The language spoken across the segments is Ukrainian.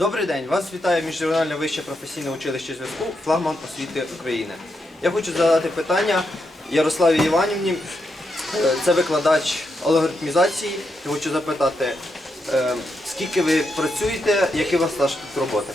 Добрий день, вас вітає Міжрегіональне вище професійне училище зв'язку Флагман освіти України. Я хочу задати питання Ярославі Іванівні. Е, Це викладач алгоритмізації. Я хочу запитати, е, скільки ви працюєте, який у вас стаж тут роботи?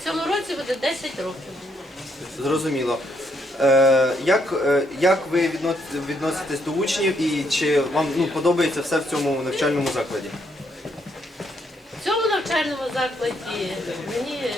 В цьому році буде 10 років. Зрозуміло. Е, Як, як ви відноситесь до учнів і чи вам ну, подобається все в цьому навчальному закладі? Навчальному закладі мені е,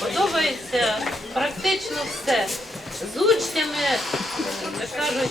подобається практично все. З учнями, е, як кажуть,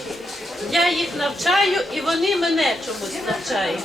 я їх навчаю і вони мене чомусь навчають.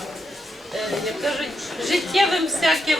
Е, Як кажуть, життєвим всяким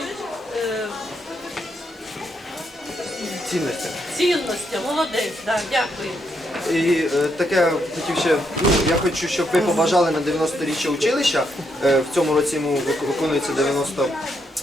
Цінності. цінностям. Молодець, так, дякую. І таке хотів ще, ну я хочу, щоб ви побажали на 90-річчя училища. Е, в цьому році йому виконується 90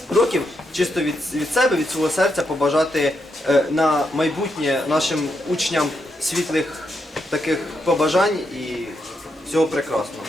років. Чисто від, від себе, від свого серця побажати е, на майбутнє нашим учням світлих таких побажань і всього прекрасного.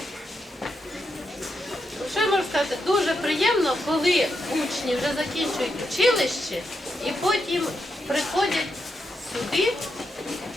Що я можу сказати? Дуже приємно, коли учні вже закінчують училище і потім приходять сюди,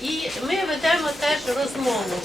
і ми ведемо теж розмову.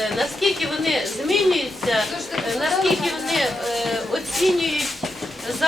Е, Наскільки вони змінюються, е, наскільки вони е, оцінюють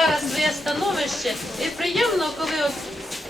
зараз своє становище. І приємно, коли от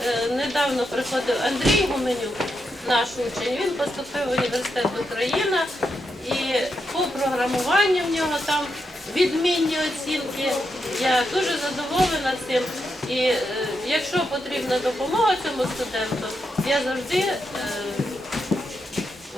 е, недавно приходив Андрій Гуменюк, наш учень, він поступив в університет Україна і по програмуванню в нього там відмінні оцінки. Я дуже задоволена цим. І е, якщо потрібна допомога цьому студенту, я завжди е,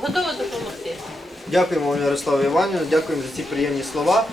готова допомогти. Дякуємо вам, Ярославу Іванівну, дякуємо за ці приємні слова.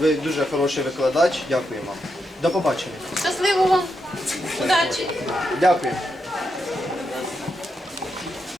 Ви дуже хороший викладач. Дякуємо. До побачення. Щасливо вам! Удачі! Дякую.